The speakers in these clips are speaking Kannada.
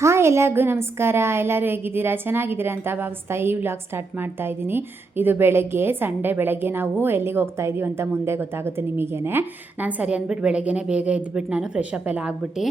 ಹಾಯ್ ಎಲ್ಲರಿಗೂ ನಮಸ್ಕಾರ. ಎಲ್ಲರೂ ಹೇಗಿದ್ದೀರಾ? ಚೆನ್ನಾಗಿದ್ದೀರಾ ಅಂತ ಭಾವಿಸ್ತಾ ಈ ವ್ಲಾಗ್ ಸ್ಟಾರ್ಟ್ ಮಾಡ್ತಾ ಇದ್ದೀನಿ. ಇದು ಬೆಳಗ್ಗೆ, ಸಂಡೇ ಬೆಳಗ್ಗೆ ನಾವು ಎಲ್ಲಿಗೆ ಹೋಗ್ತಾ ಇದ್ದೀವಿ ಅಂತ ಮುಂದೆ ಗೊತ್ತಾಗುತ್ತೆ ನಿಮಗೇನೆ. ನಾನು ಸರಿ ಅಂದ್ಬಿಟ್ಟು ಬೆಳಗ್ಗೆನೇ ಬೇಗ ಎದ್ಬಿಟ್ಟು ನಾನು ಫ್ರೆಶ್ ಅಪ್ ಎಲ್ಲ ಆಗ್ಬಿಟ್ಟು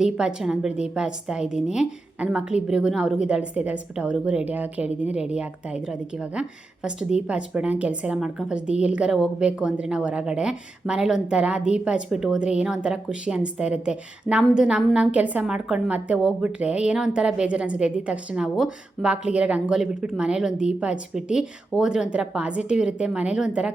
ದೀಪ ಹಚ್ಚೋಣ ಅಂದ್ಬಿಟ್ಟು ದೀಪ ಹಚ್ತಾ ಇದ್ದೀನಿ. ನನ್ನ ಮಕ್ಕಳಿಬ್ಬರಿಗೂ ಅವ್ರಿಗೂ ದಳಿಸ್ತಾ ದಳಿಸ್ಬಿಟ್ಟು ಅವ್ರಿಗೂ ರೆಡಿ ಆಗಿ ಕೇಳಿದ್ದೀನಿ ರೆಡಿ ಆಗ್ತಾ ಇದ್ರು. ಅದಕ್ಕೆ ಇವಾಗ ಫಸ್ಟ್ ದೀಪ ಹಚ್ಬೇಡ ಕೆಲಸ ಎಲ್ಲ ಮಾಡ್ಕೊಂಡು ಫಸ್ಟ್ ದೀ ಎಲ್ಗಾರ ಹೋಗಬೇಕು ಅಂದರೆ ನಾವು ಹೊರಗಡೆ. ಮನೇಲಿ ಒಂಥರ ದೀಪ ಹಚ್ಬಿಟ್ಟು ಹೋದರೆ ಏನೋ ಒಂಥರ ಖುಷಿ ಅನಿಸ್ತಾ ಇರುತ್ತೆ. ನಮ್ಮದು ನಮ್ಮ ನಮ್ಮ ಕೆಲಸ ಮಾಡ್ಕೊಂಡು ಮತ್ತೆ ಹೋಗ್ಬಿಟ್ರೆ ಏನೋ ಒಂಥರ ಬೇಜಾರು ಅನಿಸುತ್ತೆ ಎದ್ದಿದ ತಕ್ಷಣ ನಾವು ಬಾಕ್ಲಿಗೆಲ್ಲ ರಂಗೋಲಿ ಬಿಟ್ಬಿಟ್ಟು ಮನೇಲಿ ಒಂದು ದೀಪ ಹಚ್ಬಿಟ್ಟು ಹೋದ್ರೆ ಒಂಥರ ಪಾಸಿಟಿವ್ ಇರುತ್ತೆ, ಮನೇಲಿ ಒಂಥರ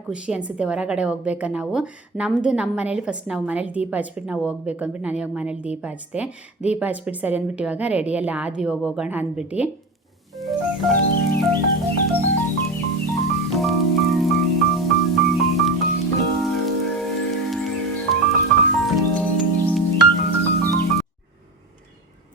ಖುಷಿ ಅನಿಸುತ್ತೆ ಹೊರಗಡೆ ಹೋಗ್ಬೇಕಾ ನಾವು. ನಮ್ಮದು ನಮ್ಮ ಮನೇಲಿ ಫಸ್ಟ್ ನಾವು ಮನೇಲಿ ದೀಪ ಹಚ್ಬಿಟ್ಟು ನಾವು ಹೋಗ್ಬೇಕು ಅಂದ್ಬಿಟ್ಟು ನಾನು ಇವಾಗ ಮನೇಲಿ ದೀಪ ಹಚ್ತೆ. ದೀಪ ಹಚ್ಬಿಟ್ಟು ಸರಿ ಅಂದ್ಬಿಟ್ಟು ಇವಾಗ ರೆಡಿಯೆಲ್ಲ ಆದ್ವಿ ಆದಿ ಹೋಗೋಗೋಣ ಅಂದ್ಬಿಟ್ಟು.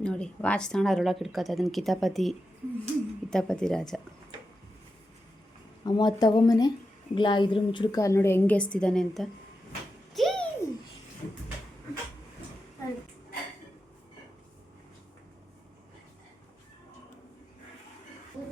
ನೋಡಿ ವಾಚ್ ತಗೊಂಡು ಅದ್ರೊಳಗೆ ಇಟ್ಕೊತ ಅದನ್ನು ಕಿತಾಪತಿ ಕಿತಾಪತಿ ರಾಜ. ಅಮ್ಮ ತಗೊಂಬನೆ ಗ್ಲಾ ಇದ್ರ ಮುಚ್ಚುಡ್ಕ ನೋಡಿ ಹೆಂಗೆ ಎಸ್ತಿದ್ದಾನೆ ಅಂತ. ನೋಡಿ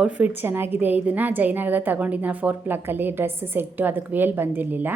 ಔಟ್ಫಿಟ್ ಚೆನ್ನಾಗಿದೆ. ಇದನ್ನು ಜೈನಗರ ತಗೊಂಡಿದ್ದ ಫೋರ್ ಪ್ಲಾಕಲ್ಲಿ ಡ್ರೆಸ್ ಸೆಟ್ಟು ಅದಕ್ಕೆ ವೇಲ್ ಬಂದಿರಲಿಲ್ಲ.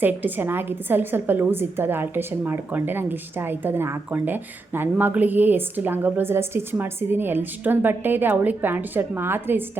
ಸೆಟ್ ಚೆನ್ನಾಗಿತ್ತು. ಸ್ವಲ್ಪ ಸ್ವಲ್ಪ ಲೂಸ್ ಇತ್ತು. ಅದು ಆಲ್ಟ್ರೇಷನ್ ಮಾಡಿಕೊಂಡೆ. ನಂಗೆ ಇಷ್ಟ ಆಯಿತು. ಅದನ್ನು ಹಾಕ್ಕೊಂಡೆ ನನ್ನ ಮಗಳಿಗೆ ಎಷ್ಟು ಲಂಗ ಬ್ಲೌಸ್ ಎಲ್ಲ ಸ್ಟಿಚ್ ಮಾಡಿಸಿದ್ದೀನಿ ಎಷ್ಟೊಂದು ಬಟ್ಟೆ ಇದೆ. ಅವಳಿಗೆ ಪ್ಯಾಂಟ್ ಶರ್ಟ್ ಮಾತ್ರ ಇಷ್ಟ.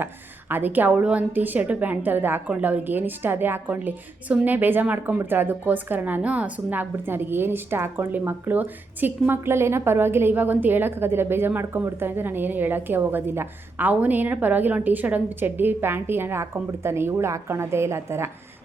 ಅದಕ್ಕೆ ಅವಳು ಒಂದು ಟೀ ಶರ್ಟು ಪ್ಯಾಂಟ್ ಥರದ್ದು ಹಾಕ್ಕೊಂಡ್ಲು ಅವ್ರಿಗೆ ಏನು ಇಷ್ಟ ಅದೇ ಹಾಕ್ಕೊಂಡ್ಲಿ ಸುಮ್ಮನೆ ಬೇಜಾರು ಮಾಡ್ಕೊಂಬಿಡ್ತಾಳೆ ಅದಕ್ಕೋಸ್ಕರ ನಾನು ಸುಮ್ಮನೆ ಆಗ್ಬಿಡ್ತೀನಿ. ಅವ್ರಿಗೆ ಏನು ಇಷ್ಟ ಹಾಕ್ಕೊಂಡ್ಲಿ ಮಕ್ಕಳು ಚಿಕ್ಕ ಮಕ್ಕಳಲ್ಲಿ ಏನೋ ಪರವಾಗಿಲ್ಲ. ಇವಾಗಂತೂ ಹೇಳೋಕ್ಕಾಗೋದಿಲ್ಲ. ಬೇಜಾರು ಮಾಡ್ಕೊಂಡ್ಬಿಡ್ತಾನೆ ಅಂತ ನಾನು ಏನು ಹೇಳೋಕ್ಕೆ ಹೋಗೋದಿಲ್ಲ. ಅವನು ಏನಾರು ಪರವಾಗಿಲ್ಲ. ಒಂದು ಟೀ ಶರ್ಟ್ ಒಂದು ಚಡ್ಡಿ, ಪ್ಯಾಂಟ್ ಏನಾರು ಹಾಕ್ಕೊಂಡ್ಬಿಡ್ತಾನೆ ಇವಳು ಹಾಕ್ಕೊಳೋದೇ ಇಲ್ಲ ಆ ಥರ.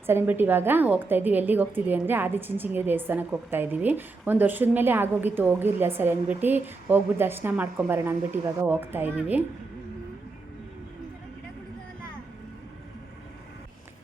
ಸರಿ ಬಿಟ್ಟು ಇವಾಗ ಹೋಗ್ತಾ ಇದ್ದೀವಿ. ಎಲ್ಲಿಗೆ ಹೋಗ್ತಿದ್ವಿ ಅಂದರೆ ಆದಿಚುಂಚನಗಿರಿ ದೇವಸ್ಥಾನಕ್ಕೆ ಹೋಗ್ತಾ ಇದ್ದೀವಿ. ಒಂದು ವರ್ಷದ ಮೇಲೆ ಆಗೋಗಿತ್ತು, ಹೋಗಿರಲಿಲ್ಲ ಸರಿ ಅಂದ್ಬಿಟ್ಟು ಹೋಗ್ಬಿಟ್ಟು ದರ್ಶನ ಮಾಡ್ಕೊಂಬರೋಣ ಅಂದ್ಬಿಟ್ಟು ಇವಾಗ ಹೋಗ್ತಾ ಇದ್ದೀವಿ.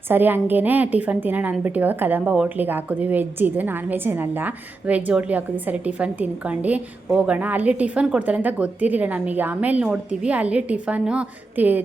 ಸರಿ ಹಂಗೇ ಟಿಫನ್ ತಿನ್ನೋಣ ಅಂದ್ಬಿಟ್ಟು ಇವಾಗ ಕದಂಬ ಹೋಟ್ಲಿಗೆ ಹಾಕಿದ್ವಿ. ವೆಜ್ ಇದು ನಾನ್ ವೆಜ್ ಏನಲ್ಲ. ವೆಜ್ ಹೋಟ್ಲಿಗೆ ಹಾಕಿದ್ವಿ. ಸರಿ, ಟಿಫನ್ ತಿನ್ಕೊಂಡು ಹೋಗೋಣ. ಅಲ್ಲಿ ಟಿಫನ್ ಕೊಡ್ತಾರೆ ಅಂತ ಗೊತ್ತಿರಲಿಲ್ಲ ನಮಗೆ. ಆಮೇಲೆ ನೋಡ್ತೀವಿ, ಅಲ್ಲಿ ಟಿಫನ್ನು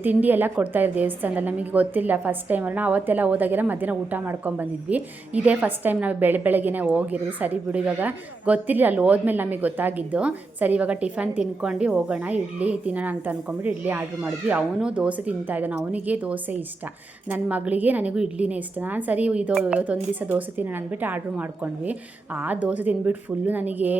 ತಿಂಡಿ ಎಲ್ಲ ಕೊಡ್ತಾರೆ ದೇವಸ್ಥಾನದಲ್ಲಿ. ನಮಗೆ ಗೊತ್ತಿಲ್ಲ ಫಸ್ಟ್ ಟೈಮ್ ನಾವು ಅವತ್ತೆಲ್ಲ ಹೋದಾಗೆಲ್ಲ ಮಧ್ಯಾಹ್ನ ಊಟ ಮಾಡ್ಕೊಂಡು ಬಂದಿದ್ವಿ. ಇದೇ ಫಸ್ಟ್ ಟೈಮ್ ನಾವು ಬೆಳೆ, ಬೆಳಗ್ಗೆನೇ ಹೋಗಿರೋದು. ಸರಿ ಬಿಡು, ಇವಾಗ ಗೊತ್ತಿರಲಿಲ್ಲ. ಅಲ್ಲಿ ಹೋದ್ಮೇಲೆ ನಮಗೆ ಗೊತ್ತಾಗಿದ್ದು. ಸರಿ, ಇವಾಗ ಟಿಫನ್ ತಿನ್ಕೊಂಡು ಹೋಗೋಣ, ಇಡ್ಲಿ ತಿನ್ನೋಣ ಅಂತ ಅಂದ್ಕೊಂಬಿಟ್ಟು ಇಡ್ಲಿ ಆರ್ಡ್ರ್ ಮಾಡಿದ್ವಿ. ಅವನು ದೋಸೆ ತಿಂತಾಯಿದ್ದಾನೆ ಅವನಿಗೆ ದೋಸೆ ಇಷ್ಟ. ನನ್ನ ಮಗಳಿಗೆ, ನನಗೂ ಇಡ್ಲಿನೇ ಇಷ್ಟ. ನಾನು ಸರಿ ಇದು ಇವತ್ತೊಂದು ದಿವಸ ದೋಸೆ ತಿನ್ನೋಣ ಅಂದ್ಬಿಟ್ಟು ಆರ್ಡ್ರ್ ಮಾಡ್ಕೊಂಡ್ವಿ. ಆ ದೋಸೆ ತಿಂದ್ಬಿಟ್ಟು ಫುಲ್ಲು ನನಗೆ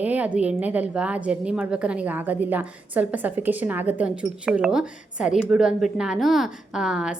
ಅದು ಎಣ್ಣೆದಲ್ವಾ? ಜರ್ನಿ ಮಾಡ್ಬೇಕಾದ್ರೆ ನನಗೆ ಆಗೋದಿಲ್ಲ. ಸ್ವಲ್ಪ ಸಫಿಕೇಶನ್ ಆಗುತ್ತೆ ಒಂದು ಚೂರು ಸರಿ ಬಿಡು ಅಂದ್ಬಿಟ್ಟು ನಾನು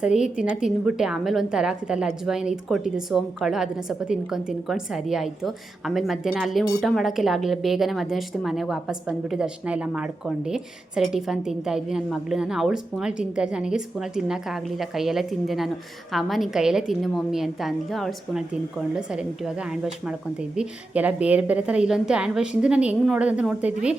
ಸರಿ ತಿನ್ನ ತಿಂದ್ಬಿಟ್ಟೆ ಆಮೇಲೆ ಒಂದು ಥರ ಆಗ್ತಿತ್ತಲ್ಲ, ಅಜ್ವಾಯಿನ ಇದು ಕೊಟ್ಟಿದ್ದು ಸೋಂಕಾಳು, ಅದನ್ನು ಸ್ವಲ್ಪ ತಿನ್ಕೊಂಡು ತಿನ್ಕೊಂಡು ಸರಿ ಆಯಿತು. ಆಮೇಲೆ ಮಧ್ಯಾಹ್ನ ಅಲ್ಲಿ ಊಟ ಮಾಡೋಕ್ಕೆಲ್ಲ ಆಗಲಿಲ್ಲ. ಬೇಗನೆ ಮಧ್ಯಾಹ್ನ ಅಷ್ಟೊತ್ತಿಗೆ ಮನೆಗೆ ವಾಪಸ್ ಬಂದುಬಿಟ್ಟು ದರ್ಶನ ಎಲ್ಲ ಮಾಡ್ಕೊಂಡು. ಸರಿ ಟಿಫನ್ ತಿಂತಾಯಿದ್ವಿ ನನ್ನ ಮಗಳು, ನಾನು ಅವಳು ಸ್ಪೂನಲ್ಲಿ ತಿಂತಾಯಿದ್ವಿ ನನಗೆ ಸ್ಪೂನಲ್ಲಿ ತಿನ್ನೋಕ್ಕಾಗಲಿಲ್ಲ ಕೈಯಲ್ಲೇ ತಿಂದೆ ನಾನು. ಅಮ್ಮ, ನೀನು ಕೈಯಲ್ಲೇ ತಿನ್ನು ಮಮ್ಮಿ ಅಂತ ಅಂದ್ಲು. ಅವಳು ಸ್ಪೂನಲ್ಲಿ ತಿನ್ಕೊಂಡು ಸರಿ ಇವಾಗ ಹ್ಯಾಂಡ್ ವಾಶ್ ಮಾಡ್ಕೊತ ಇದ್ವಿ. ಎಲ್ಲ ಬೇರೆ ಬೇರೆ ಥರ ಇಲ್ಲಂತೂ ಹ್ಯಾಂಡ್ ವಾಶಿಂದು ನಾನು ಹೆಂಗೆ ನೋಡೋದಂತ ನೋಡ್ತಾ ಇದ್ವಿ.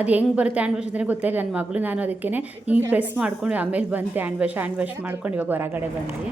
ಅದು ಹೆಂಗೆ ಬರುತ್ತೆ ಹ್ಯಾಂಡ್ ವಾಶ್ ಅಂದರೆ ಗೊತ್ತಾಯಿಲ್ಲ ನನ್ನ ಮಗಳು. ನಾನು ಅದಕ್ಕೆ ಹಿಂಗೆ ಪ್ರೆಸ್ ಮಾಡ್ಕೊಂಡು ಆಮೇಲೆ ಬಂತೆ ಹ್ಯಾಂಡ್ ವಾಶ್ ಹ್ಯಾಂಡ್ ವಾಶ್ ಮಾಡ್ಕೊಂಡು ಇವಾಗ ಹೊರಗಡೆ ಬಂದ್ವಿ.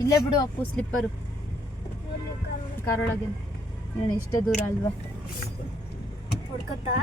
ಇಲ್ಲೇ ಬಿಡು ಅಪ್ಪು ಸ್ಲಿಪ್ಪರು ಕಾರೊಳಗೆ ಇಷ್ಟೇ ದೂರ ಅಲ್ವಾ? ಹೊಡ್ಕೊತಾ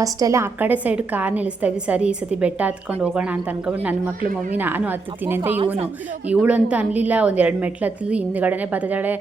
ಫಸ್ಟ್ ಎಲ್ಲ ಆ ಕಡೆ ಸೈಡ್ ಕಾರ್ ನಿಲ್ಲಿಸ್ತಾ ಇದ್ವಿ ಸರಿ ಈ ಸತಿ ಬೆಟ್ಟ ಹತ್ಕೊಂಡು ಹೋಗೋಣ ಅಂತ ಅನ್ಕೊಂಡು ನನ್ನ ಮಕ್ಳು ಮಮ್ಮಿ ನಾನು ಹತ್ತುತ್ತೀನಿ ಅಂತ ಇವನು. ಇವಳಂತೂ ಅನ್ಲಿಲ್ಲ ಒಂದು ಎರಡು ಮೆಟ್ಲು ಹತ್ತಿದ್ವಿ ಹಿಂದ್ಗಡೆನೆ ಬರ್ತಾಳೆ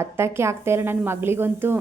ಹತ್ತಕ್ಕೆ ಆಗ್ತಾ ಇಲ್ಲ ನನ್ನ ಮಗಳಿಗಂತೂ.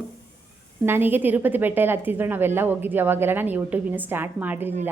ನನಗೆ ತಿರುಪತಿ ಬೆಟ್ಟ ಎಲ್ಲ ಹತ್ತಿದ್ರು ನಾವೆಲ್ಲ ಹೋಗಿದ್ವಿ ಅವಾಗೆಲ್ಲ ನಾನು ಯೂಟ್ಯೂಬ್ ಇನ್ನೂ ಸ್ಟಾರ್ಟ್ ಮಾಡಿರಲಿಲ್ಲ.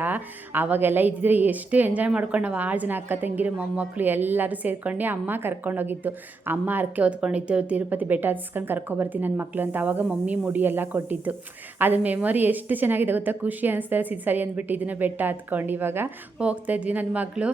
ಅವಾಗೆಲ್ಲ ಇದ್ದಿದ್ರೆ ಎಷ್ಟು ಎಂಜಾಯ್ ಮಾಡ್ಕೊಂಡು ನಾವು ಆರು ಜನ ಅಕ್ಕ ತಂಗಿರು ಮೊಮ್ಮಕ್ಕಳು ಎಲ್ಲರೂ ಸೇರ್ಕೊಂಡು ಅಮ್ಮ ಕರ್ಕೊಂಡೋಗಿತ್ತು. ಅಮ್ಮ ಹರಕೆ ಹೊತ್ಕೊಂಡಿತ್ತು ತಿರುಪತಿ ಬೆಟ್ಟ ಹತ್ಸ್ಕೊಂಡು ಕರ್ಕೊಬರ್ತೀನಿ ನನ್ನ ಮಕ್ಕಳು ಅಂತ. ಆವಾಗ ಮಮ್ಮಿ ಮುಡಿ ಎಲ್ಲ ಕೊಟ್ಟಿತ್ತು. ಅದು ಮೆಮೊರಿ ಎಷ್ಟು ಚೆನ್ನಾಗಿದೆ ಗೊತ್ತಾ? ಖುಷಿ ಅನಿಸ್ತಾರೆ ಸಿದ್ ಸರಿ ಅಂದ್ಬಿಟ್ಟು ಇದನ್ನು ಬೆಟ್ಟ ಹತ್ಕೊಂಡು ಇವಾಗ ಹೋಗ್ತಾ ಇದ್ವಿ. ನನ್ನ ಮಗಳು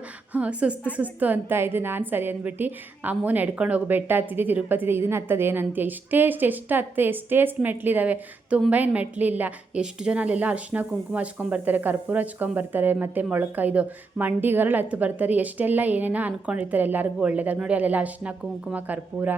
ಸುಸ್ತು ಸುಸ್ತು ಅಂತ ಇದು, ನಾನು ಸರಿ ಅಂದ್ಬಿಟ್ಟು ಅಮ್ಮನ ಎಡ್ಕೊಂಡು ಹೋಗಿ, ಬೆಟ್ಟ ಹತ್ತಿದ್ದೆ ತಿರುಪತಿ ಇದನ್ನ ಹತ್ತದ ಏನಂತೀಯ? ಇಷ್ಟೇ ಎಷ್ಟು ಎಷ್ಟು ಹತ್ತೆ, ಎಷ್ಟೇ, ಎಷ್ಟು ಮೆಟ್ಲಿದ್ದಾವೆ ತುಂಬ ಏನು ಮೆಟ್ಲಿಲ್ಲ ಎಷ್ಟು ಜನ ಅಲ್ಲೆಲ್ಲ ಅರಿಶಿನ ಕುಂಕುಮ ಹಚ್ಕೊಂಬರ್ತಾರೆ ಕರ್ಪೂರ ಹಚ್ಕೊಂಬರ್ತಾರೆ ಮತ್ತು ಮೊಳಕ ಇದು ಮಂಡಿಗರಲ್ಲಿ ಹತ್ತು ಬರ್ತಾರೆ, ಎಷ್ಟೆಲ್ಲ ಏನೇನೋ ಅನ್ಕೊಂಡಿರ್ತಾರೆ, ಎಲ್ಲರಿಗೂ ಒಳ್ಳೇದಾಗ ನೋಡಿ, ಅಲ್ಲೆಲ್ಲ ಅರಿಶಿನ ಕುಂಕುಮ, ಕರ್ಪೂರ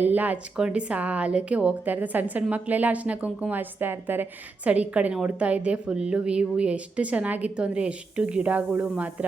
ಎಲ್ಲ ಹಚ್ಕೊಂಡು ಸಾಲಕ್ಕೆ ಹೋಗ್ತಾ ಇರ್ತಾರೆ. ಸಣ್ಣ ಸಣ್ಣ ಮಕ್ಕಳೆಲ್ಲ ಅರಿಶಿನ ಕುಂಕುಮ ಹಚ್ತಾ ಇರ್ತಾರೆ. ಸಡಿ ಈ ಕಡೆ ನೋಡ್ತಾ ಇದ್ದೆ ಫುಲ್ಲು ವೀವು ಎಷ್ಟು ಚೆನ್ನಾಗಿತ್ತು ಅಂದರೆ ಎಷ್ಟು ಗಿಡಗಳು ಮಾತ್ರ.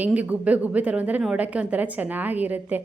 ಹೆಂಗೆ ಗುಬ್ಬೆ ಗುಬ್ಬೆ ಥರ ಅಂದರೆ ನೋಡೋಕ್ಕೆ ಒಂಥರ ಚೆನ್ನಾಗಿರುತ್ತೆ.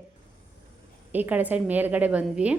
ಈ ಕಡೆ ಸೈಡ್ ಮೇಲ್ಗಡೆ ಬಂದ್ವಿ.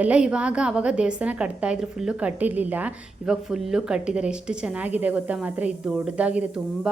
ಎಲ್ಲ ಇವಾಗ ಅವಾಗ ದೇವಸ್ಥಾನ ಕಟ್ತಾ ಇದ್ರು ಫುಲ್ಲು ಕಟ್ಟಿರಲಿಲ್ಲ. ಇವಾಗ ಫುಲ್ಲು ಕಟ್ಟಿದ್ದಾರೆ. ಎಷ್ಟು ಚೆನ್ನಾಗಿದೆ ಗೊತ್ತಾ? ಮಾತ್ರ ಇದು ದೊಡ್ಡದಾಗಿದೆ. ತುಂಬ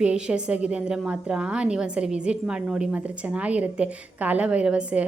ಪೇಷಿಯಸ್ ಆಗಿದೆ ಅಂದರೆ ಮಾತ್ರ ನೀವು ಒಂದ್ಸರಿ ವಿಸಿಟ್ ಮಾಡಿ ನೋಡಿ, ಮಾತ್ರ ಚೆನ್ನಾಗಿರುತ್ತೆ. ಕಾಲಭೈರವ ಸೇ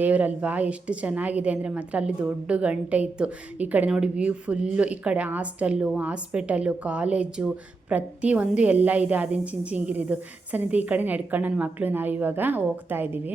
ದೇವರಲ್ವಾ? ಎಷ್ಟು ಚೆನ್ನಾಗಿದೆ ಅಂದರೆ ಮಾತ್ರ ಅಲ್ಲಿ ದೊಡ್ಡ ಗಂಟೆ ಇತ್ತು. ಈ ಕಡೆ ನೋಡಿ ವ್ಯೂ ಫುಲ್ಲು ಈ ಕಡೆ ಹಾಸ್ಟೆಲ್ಲು ಹಾಸ್ಪಿಟಲ್ಲು ಕಾಲೇಜು ಪ್ರತಿಯೊಂದು ಎಲ್ಲ ಇದೆ ಅದಿನ ಚಿಂಚಿಂಗಿರಿದು. ಸರಿದು ಈ ಕಡೆ ನಡ್ಕೊಂಡು ನನ್ನ ಮಕ್ಕಳು ನಾವು ಇವಾಗ ಹೋಗ್ತಾ ಇದ್ದೀವಿ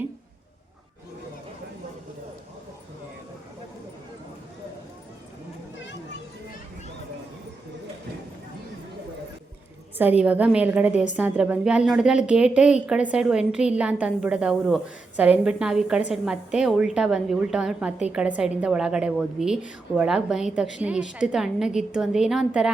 ಸರಿ, ಇವಾಗ ಮೇಲ್ಗಡೆ ದೇವಸ್ಥಾನ ಹತ್ರ ಬಂದ್ವಿ. ಅಲ್ಲಿ ನೋಡಿದ್ರೆ ಅಲ್ಲಿ ಗೇಟೇ ಈ ಕಡೆ ಸೈಡ್ ಎಂಟ್ರಿ ಇಲ್ಲ ಅಂತ ಅಂದ್ಬಿಡೋದು ಅವರು. ಸರಿ ಅಂದ್ಬಿಟ್ಟು ನಾವು ಈ ಕಡೆ ಸೈಡ್ ಮತ್ತೆ ಉಲ್ಟಾ ಬಂದ್ವಿ. ಉಲ್ಟಾ ಬಂದ್ಬಿಟ್ಟು ಮತ್ತೆ ಈ ಕಡೆ ಸೈಡಿಂದ ಒಳಗಡೆ ಹೋದ್ವಿ. ಒಳಗೆ ಬಂದ ತಕ್ಷಣ ಎಷ್ಟು ತಣ್ಣಗಿತ್ತು ಅಂದರೆ ಏನೋ ಒಂಥರ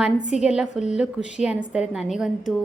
ಮನಸ್ಸಿಗೆಲ್ಲ ಫುಲ್ಲು ಖುಷಿ ಅನ್ನಿಸ್ತಾ ಇತ್ತು ನನಗಂತೂ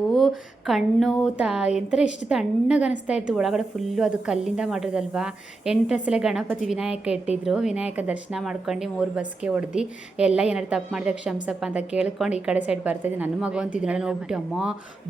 ಕಣ್ಣು ತ, ಎಂಥರ ಎಷ್ಟು ತಣ್ಣಗೆ ಅನಿಸ್ತಾ ಇತ್ತು. ಒಳಗಡೆ ಫುಲ್ಲು ಅದು ಕಲ್ಲಿಂದ ಮಾಡಿರೋದಲ್ವಾ? ಎಂಟ್ರೆಸ್ಸಲ್ಲೇ ಗಣಪತಿ ವಿನಾಯಕ ಇಟ್ಟಿದ್ರು. ವಿನಾಯಕ ದರ್ಶನ ಮಾಡ್ಕೊಂಡು ಮೂರು ಬಸ್ಗೆ ಹೊಡೆದು, ಎಲ್ಲ ಏನಾದ್ರು ತಪ್ಪು ಮಾಡಿದ್ರೆ ಕ್ಷಮಿಸಪ್ಪ ಅಂತ ಕೇಳ್ಕೊಂಡು ಈ ಕಡೆ ಸೈಡ್ ಬರ್ತಾಯಿದ್ದೆ ನನ್ನ ಮಗು ಅಂತ ಇದನ್ನೆಲ್ಲ ನೋಡ್ಬಿಟ್ಟು ಅಮ್ಮ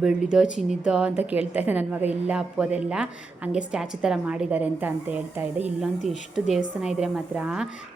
ಬೆಳ್ಳಿದೋ ಚಿನ್ನಿದೋ ಅಂತ ಕೇಳ್ತಾ ಇದ್ದೆ ನನ್ನ ಮಗ ಇಲ್ಲ ಅಪ್ಪು ಅದೆಲ್ಲ ಹಂಗೆ ಸ್ಟ್ಯಾಚು ಥರ ಮಾಡಿದ್ದಾರೆ ಅಂತ ಅಂತ ಹೇಳ್ತಾ ಇದ್ದೆ. ಇಲ್ಲಂತೂ ಎಷ್ಟು ದೇವಸ್ಥಾನ ಇದ್ದರೆ ಮಾತ್ರ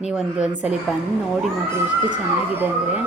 ನೀವೊಂದು ಒಂದು ಒಂದ್ಸಲಿ ಬಂದು ನೋಡಿ ಮಾತ್ರ ಎಷ್ಟು ಚೆನ್ನಾಗಿದೆ ಅಂದರೆ.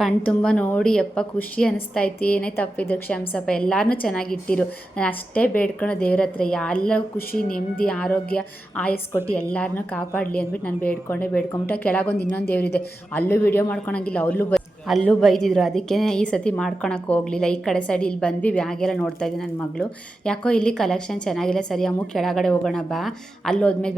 ಕಣ್ ತುಂಬ ನೋಡಿ ಅಪ್ಪ ಖುಷಿ ಅನಿಸ್ತಾ ಇತ್ತು. ಏನೇ ತಪ್ಪಿದ್ರು ಕ್ಷಮಿಸಪ್ಪ ಎಲ್ಲರನ್ನೂ ಚೆನ್ನಾಗಿ ಇಟ್ಟಿರು. ನಾನು ಅಷ್ಟೇ ಬೇಡ್ಕೊಳ್ಳೋ ದೇವ್ರ ಹತ್ರ ಎಲ್ಲ ಖುಷಿ, ನೆಮ್ಮದಿ, ಆರೋಗ್ಯ, ಆಯಸ್ ಕೊಟ್ಟು ಎಲ್ಲರನ್ನೂ ಕಾಪಾಡಲಿ ಅಂದ್ಬಿಟ್ಟು ನಾನು ಬೇಡ್ಕೊಂಡೆ, ಬೇಡ್ಕೊಂಬಿಟ್ಟು ಕೆಳಗೊಂದು ಇನ್ನೊಂದು ದೇವರಿದೆ. ಅಲ್ಲೂ ವಿಡಿಯೋ ಮಾಡ್ಕೊಳಂಗಿಲ್ಲ ಅಲ್ಲೂ ಬೈ ಅಲ್ಲೂ ಬೈದಿದ್ರು. ಅದಕ್ಕೆ ಈ ಸತಿ ಮಾಡ್ಕೊಳಕ್ಕೆ ಹೋಗಲಿಲ್ಲ. ಈ ಕಡೆ ಸೈಡ್ ಇಲ್ಲಿ ಬಂದ್ವಿ. ಬ್ಯಾಗೆಲ್ಲ ನೋಡ್ತಾ ಇದ್ದೆ ನನ್ನ ಮಗಳು. ಯಾಕೋ ಇಲ್ಲಿ ಕಲೆಕ್ಷನ್ ಚೆನ್ನಾಗಿಲ್ಲ ಸರಿ, ಅಮ್ಮ ಕೆಳಗಡೆ ಹೋಗೋಣ, ಬಾ. ಅಲ್ಲಿ ಹೋದ್ಮೇಲೆ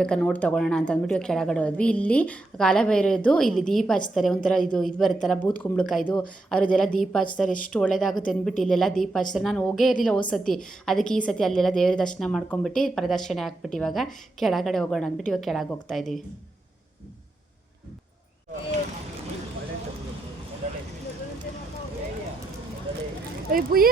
ಬೇಕಾದ್ರೆ ನೋಡಿ ತೊಗೊಳೋಣ ಅಂತ ಅಂದ್ಬಿಟ್ಟು ಕೆಳಗಡೆ ಹೋದ್ವಿ. ಇಲ್ಲಿ ಕಾಲಭೈರದ್ದು ಇಲ್ಲಿ ದೀಪ ಹಚ್ತಾರೆ. ಒಂಥರ ಇದು ಇದು ಬರುತ್ತಲ್ಲ ಬೂತ್ ಕುಂಬಳಕಾಯ್ದು ಅವ್ರದ್ದೆಲ್ಲ ದೀಪ ಹಚ್ತಾರೆ. ಎಷ್ಟು ಒಳ್ಳೆಯದಾಗುತ್ತೆ ಅಂದ್ಬಿಟ್ಟು ಇಲ್ಲೆಲ್ಲ ದೀಪ ಹಚ್ತಾರೆ. ನಾನು ಹೋಗೇ ಇರಲಿಲ್ಲ ಹೋದ ಸತಿ. ಅದಕ್ಕೆ ಈ ಸತಿ ಅಲ್ಲೆಲ್ಲ ದೇವರ ದರ್ಶನ ಮಾಡ್ಕೊಂಬಿಟ್ಟು ಪ್ರದರ್ಶನ ಹಾಕ್ಬಿಟ್ಟು ಇವಾಗ ಕೆಳಗಡೆ ಹೋಗೋಣ ಅಂದ್ಬಿಟ್ಟು ಇವಾಗ ಕೆಳಗೆ ಹೋಗ್ತಾ ಇದ್ದೀವಿ.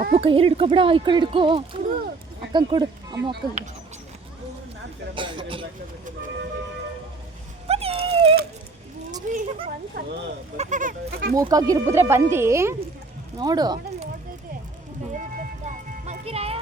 ಅಪ್ಪು ಕೈ ಹಿಡ್ಕೊಬೇಡ ಈ ಕಡೆ ಹಿಡ್ಕೋ. ಅಕ್ಕಂಗೆ ಕೊಡು ಅಮ್ಮ ಅಕ್ಕಂಗೆ ಮೂಕಾಗಿರ್ಬಿದ್ರೆ ಬಂದು. ನೋಡು. ಮಂಕಿರಾಯ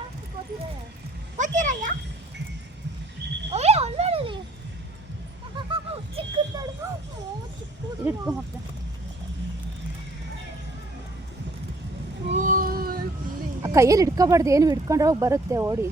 ಕೈಯಲ್ಲಿ ಇಟ್ಕೋಬಾರ್ದು ಏನು ಹಿಡ್ಕೊಂಡ್ರೆ ಹೋಗಿ ಬರುತ್ತೆ ಓಡಿ.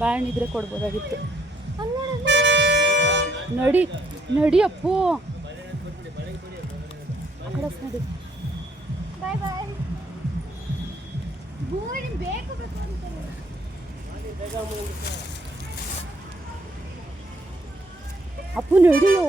ಬಾಳಿದ್ರೆ ಕೊಡ್ಬೋದಾಗಿತ್ತು. ನಡಿ ನಡಿ. ಅಪ್ಪು. ನಡಿ. ಅಪ್ಪು ನಡಿಯೋ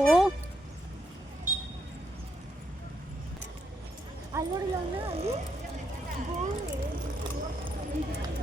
ಅಲ್ಲಿ ನೋಡಿಲ್ಲ ಅವನು ಅಲ್ಲಿ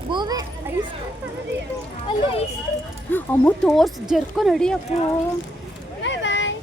ಭೂಮಿ ಐಸ್ ಕ್ರೀಮ್ ಅಲ್ಲಿ ಐಸ್ ಕ್ರೀಮ್ ಅಮ್ಮ ತೋರ್ಸ್ ಜರ್ಕೊ ನಡಿ ಅಪ್ಪು. ಬಾಯ್ ಬಾಯ್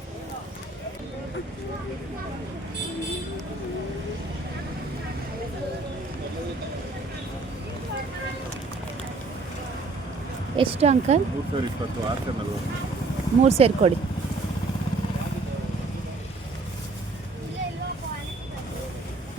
ಎಷ್ಟು ಅಂಕಲ್? ಮೂರು ಸಾವಿರ ಇಪ್ಪತ್ತು ಆರು ಸಾವಿರ ನಲ್ವತ್ತು. ಮೂರು ಸೇರಿ ಕೊಡಿ.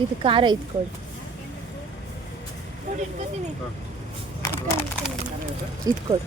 ಇದು ಖಾರ ಐದು ಕೊಡಿ ಇದು ಕೊಡಿ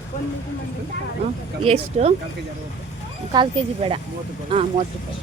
ಹಾಂ ಎಷ್ಟು? ಕಾಲು ಕೆ ಜಿ ಬೇಡ. ಹಾಂ ಮೂವತ್ತು ರೂಪಾಯಿ.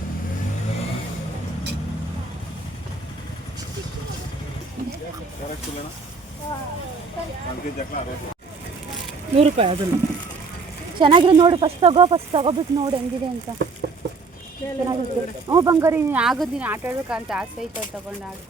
ನೂರು ರೂಪಾಯಿ ಅದನ್ನು ಚೆನ್ನಾಗಿರೋ ನೋಡು ಫಸ್ಟ್ ತಗೋ ಫಸ್ಟ್ ತಗೋಬಿಟ್ಟು ನೋಡು ಹೆಂಗಿದೆ ಅಂತ. ಹ್ಞೂ ಬಂಗಾರಿ ನೀನು ಆಗೋದು ನೀನು ಆಟ ಆಡ್ಬೇಕಂತ ಆಸೆ ಐತೆ ತಗೊಂಡು ಆಡು.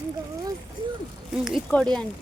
ಹ್ಞೂ ಇದು ಕೊಡಿ ಆಂಟಿ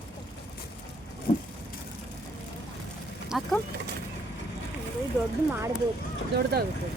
ಅಕ್ಕ ದೊಡ್ಡ ಮಾಡ್ಬೋದು ದೊಡ್ಡದಾಗುತ್ತೆ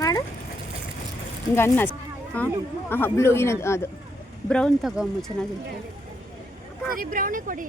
ಮಾಡು. ಹಿಂಗೆ ಅನ್ನ ಹಾಂ? ಹಾಂ ಬ್ಲೂ ಏನದು ಅದು. ಬ್ರೌನ್ ತಗೊಂಬ ಚೆನ್ನಾಗಿರುತ್ತೆ. ಸರಿ ಬ್ರೌನೇ ಕೊಡಿ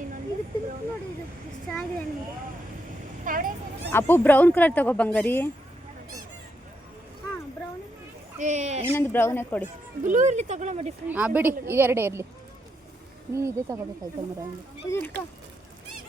ಅಪ್ಪು ಬ್ರೌನ್ ಕಲರ್ ತಗೋ ಬಂಗಾರಿ. ಹಾಂ ಬ್ರೌನೇ ಇನ್ನೊಂದು ಬ್ರೌನೇ ಕೊಡಿ. ಬ್ಲೂ ಇರಲಿ ತಗೊಳ್ಳಮ್ಮ ಡಿಫ್ರೆಂಟ್ ಹಾಂ ಬಿಡಿ ಇದೆರಡೇ ಇರಲಿ. ನೀನು ಇದೇ ತಗೋಬೇಕಾಯ್ತು ಮರ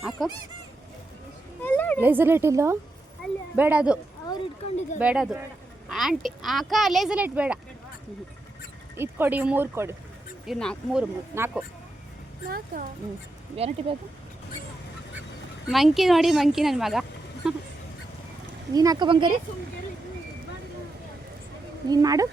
ಹಾಕೋ. ಲೇಸರ್ ಲೈಟ್ ಇಲ್ಲ. ಬೇಡ ಅದು. ಬೇಡ ಅದು. ಆಂಟಿ ಅಕ್ಕ ಲೇಸರ್ ಲೈಟ್ ಬೇಡ. ಇದು ಕೊಡಿ ಇವು ಮೂರು ಕೊಡಿ. ಇವು ನಾಲ್ಕು ಮೂರು ಮೂರು ನಾಲ್ಕು. ಹ್ಞೂ ವೆರೈಟಿ ಬೇಕು? ಮಂಕಿ ನೋಡಿ ಮಂಕಿ ನನ್ನ ಮಗ. ನೀನು ಹಾಕೋ ಬಂಗಾರಿ? ನೀನು ಮಾಡು.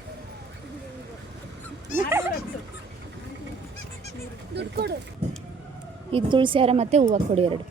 ಇದು ತುಳಸಿ ಹಾರ ಮತ್ತು ಹೂವು ಕೊಡಿ ಎರಡು.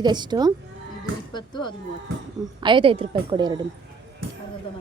ಇದೆಷ್ಟು? ಇದು ಇಪ್ಪತ್ತು ಅದು ಮೂವತ್ತು. ಹ್ಞೂ ಐವತ್ತೈದು ರೂಪಾಯಿ ಕೊಡಿ ಎರಡು.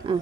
ಹಾಂ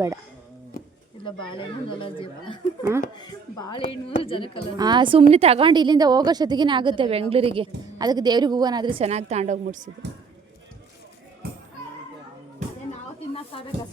ಬೇಡ. ಹಾಂ? ಸುಮ್ಮನೆ ತಗೊಂಡು ಇಲ್ಲಿಂದ ಹೋಗೋಷ್ಟೊತ್ತಿಗೆ ಆಗುತ್ತೆ ಬೆಂಗಳೂರಿಗೆ. ಅದಕ್ಕೆ ದೇವ್ರಿಗೆ ಹೂವನಾದರೂ ಚೆನ್ನಾಗಿ ತಗೊಂಡೋಗಿ ಮುಡ್ಸಿದ್ದು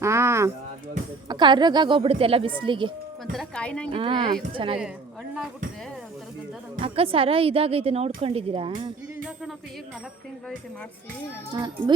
ಹಾಂ. ಕರ್ರಗಾಗೋಗ್ಬಿಡುತ್ತೆ ಎಲ್ಲ ಬಿಸಿಲಿಗೆ. ಹಾಂ ಚೆನ್ನಾಗಿ ಅಕ್ಕ ಸರ ಇದಾಗೈತೆ ನೋಡ್ಕೊಂಡಿದ್ದೀರಾ?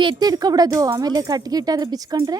ಎತ್ತಿ ಇಟ್ಕೊಬಿಡೋದು. ಆಮೇಲೆ ಕಟ್ಗಿಟ್ಟಾದ್ರೆ ಬಿಚ್ಕೊಂಡ್ರೆ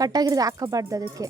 ಕಟ್ಟಾಗಿರೋದು ಹಾಕಬಾರ್ದು ಅದಕ್ಕೆ.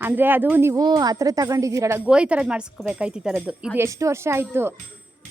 ಅಂದರೆ ಅದು ನೀವು ಆ ಥರ ತಗೊಂಡಿದ್ದೀರಲ್ಲ ಗೋಯ್ ಥರದ್ದು ಮಾಡಿಸ್ಕೋಬೇಕಾಯ್ತು ಈ ಥರದ್ದು. ಇದು ಎಷ್ಟು ವರ್ಷ ಆಯಿತು?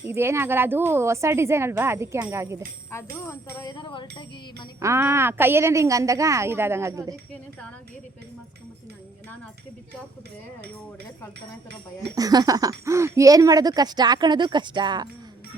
ಇದೇನಾಗಲ್ಲ ಅದು ಹೊಸ ಡಿಸೈನ್ ಅಲ್ವಾ? ಅದಕ್ಕೆ ಹಂಗಾಗಿದೆ. ಅದು ಒಂಥರ ಏನಾರು ಹೊರಟಾಗಿ ಮನೆ ಹಾಂ ಕೈಯಲ್ಲಿ ಹಿಂಗೆ ಅಂದಾಗ ಇದಾದಂಗೆ ಆಗಿದೆ. ಅದಕ್ಕೇನೆ ತಾನಾಗಿ ರಿಪೇರಿ ಮಾಡ್ಸ್ಕೊಂಬತ್ತೀನಿ ಹಂಗೆ. ನಾನು ಅದಕ್ಕೆ ಬಿಚ್ಚು ಹಾಕಿದ್ರೆ ಅಯ್ಯೋ ಒಡವೆ ಕಳ್ತನ ಆಯ್ತಾರೋ ಭಯ ಏನು ಮಾಡೋದು ಕಷ್ಟ ಹಾಕೋದು ಕಷ್ಟ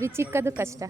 ಬಿಚ್ಚಿಕ್ಕೋದು ಕಷ್ಟ.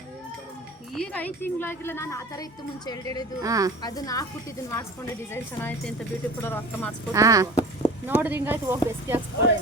ಈಗ ಐದು ತಿಂಗಳಾಗಿಲ್ಲ ನಾನು ಆ ಥರ ಇತ್ತು ಮುಂಚೆ ಎರಡು ಹೇಳಿದ್ದು ಅದನ್ನ ಹಾಕ್ಬಿಟ್ಟು ಇದನ್ನ ಮಾಡಿಸ್ಕೊಂಡೆ ಡಿಸೈನ್ ಚೆನ್ನಾಗೈತೆ ಅಂತ ಬ್ಯೂಟಿ ಪಾರ್ಲರ್ ಅಕ್ಕ ಮಾಡಿಸ್ಕೊಂಡು ನೋಡಿದ್ರೆ ಹಿಂಗಾಯ್ತು ಹೋಗಿ ಬೆಸ್ಗೆ ಹಾಕ್ಸ್ಕೊಳ್ಳಿ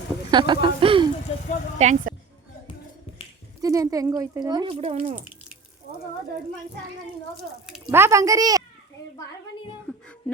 ಥ್ಯಾಂಕ್ಸ್ ತಿನ್ನಿ ಅಂತ ಹೆಂಗೆ ಹೋಯ್ತಾ ಇದ್ದಾನೆ ಬಿಡು ಅವನು. ಬಾ ಬಂಗಾರಿ.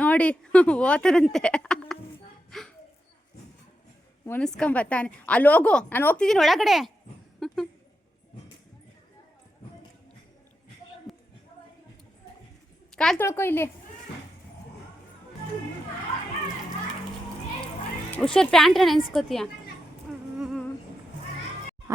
ನೋಡಿ ಓತದಂತೆ ಮುನಿಸ್ಕೊಂಬತ್ತಾನೆ. ಅಲ್ಲಿ ಹೋಗು ನಾನು ಹೋಗ್ತಿದ್ದೀನಿ ಒಳಗಡೆ. ಕಾಲು ತೊಳ್ಕೊ ಇಲ್ಲಿ. ಹುಷಾರ್ ಪ್ಯಾಂಟ್ರ ನೆನ್ಸ್ಕೊತೀಯ?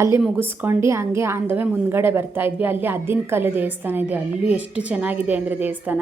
ಅಲ್ಲಿ ಮುಗಿಸ್ಕೊಂಡು ಹಂಗೆ ಆನ್ ದ ವೇ ಮುಂದ್ಗಡೆ ಬರ್ತಾ ಇದ್ವಿ. ಅಲ್ಲಿ ಅದಿನ ಕಲ್ಲು ದೇವಸ್ಥಾನ ಇದೆ. ಅಲ್ಲೂ ಎಷ್ಟು ಚೆನ್ನಾಗಿದೆ ಅಂದರೆ ದೇವಸ್ಥಾನ.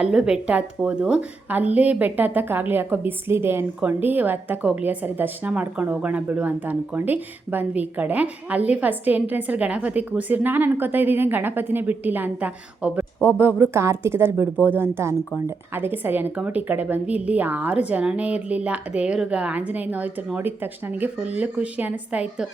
ಅಲ್ಲೂ ಬೆಟ್ಟ ಹತ್ಬೋದು. ಅಲ್ಲಿ ಬೆಟ್ಟ ಹತ್ತಕ್ಕಾಗಲಿ ಯಾಕೋ ಬಿಸಿಲಿದೆ ಅಂದ್ಕೊಂಡು ಹತ್ತಕ್ಕೆ ಹೋಗಲಿ. ಸರಿ ದರ್ಶನ ಮಾಡ್ಕೊಂಡು ಹೋಗೋಣ ಬಿಡು ಅಂತ ಅಂದ್ಕೊಂಡು ಬಂದ್ವಿ ಈ ಕಡೆ. ಅಲ್ಲಿ ಫಸ್ಟ್ ಎಂಟ್ರೆನ್ಸಲ್ಲಿ ಗಣಪತಿ ಕೂರಿಸಿರ್ ನಾನು ಅನ್ಕೋತಾ ಇದ್ದೀನಿ ಗಣಪತಿನೇ ಬಿಟ್ಟಿಲ್ಲ ಅಂತ. ಒಬ್ರು ಒಬ್ಬೊಬ್ರು ಕಾರ್ತಿಕದಲ್ಲಿ ಬಿಡ್ಬೋದು ಅಂತ ಅಂದ್ಕೊಂಡೆ ಅದಕ್ಕೆ ಸರಿ ಅನ್ಕೊಂಬಿಟ್ಟು ಈ ಕಡೆ ಬಂದ್ವಿ. ಇಲ್ಲಿ ಯಾರು ಜನನೇ ಇರಲಿಲ್ಲ. ದೇವ್ರಿಗೆ ಆಂಜನೇಯನ ಹೋಯ್ತು ನೋಡಿದ ತಕ್ಷಣ ನನಗೆ ಫುಲ್ ಖುಷಿ ಅನ್ನಿಸ್ತಾ ಇತ್ತು.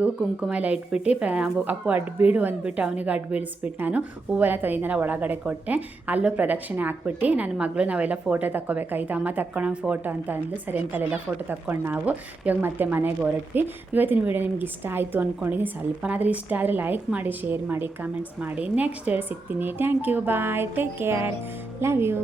ಅವರಿಬ್ಬರಿಗೂ ಕುಂಕುಮ ಎಲ್ಲ ಇಟ್ಬಿಟ್ಟು ಅಪ್ಪು- ಅಪ್ಪು ಅಡ್ಡ ಬೀಡು ಅಂದ್ಬಿಟ್ಟು ಅವನಿಗೆ ಅಡ್ಡ ಬೀಳಿಸ್ಬಿಟ್ಟು ನಾನು ಹೂವೆಲ್ಲ ತಂದಿದ್ದೆಲ್ಲ ಒಳಗಡೆ ಕೊಟ್ಟೆ. ಅಲ್ಲೂ ಪ್ರದಕ್ಷಿಣೆ ಹಾಕ್ಬಿಟ್ಟು ನನ್ನ ಮಗಳು ನಾವೆಲ್ಲ ಫೋಟೋ ತಗೋಬೇಕಾಯ್ತು ಅಮ್ಮ ತಕ್ಕೊಳೋ ಫೋಟೋ ಅಂತ ಅಂದು ಸರಿ ಅಂತಲ್ಲೆಲ್ಲ ಫೋಟೋ ತಕ್ಕೊಂಡು ನಾವು ಇವಾಗ ಮತ್ತೆ ಮನೆಗೆ ಹೊರಟ್ವಿ. ಇವತ್ತಿನ ವಿಡಿಯೋ ನಿಮ್ಗೆ ಇಷ್ಟ ಆಯಿತು ಅಂದ್ಕೊಂಡಿದ್ದೀನಿ ಸ್ವಲ್ಪನಾದರೂ ಇಷ್ಟ ಆದರೆ ಲೈಕ್ ಮಾಡಿ ಶೇರ್ ಮಾಡಿ ಕಮೆಂಟ್ಸ್ ಮಾಡಿ. ನೆಕ್ಸ್ಟ್ ಸಿಗ್ತೀನಿ. Thank you bye take care love you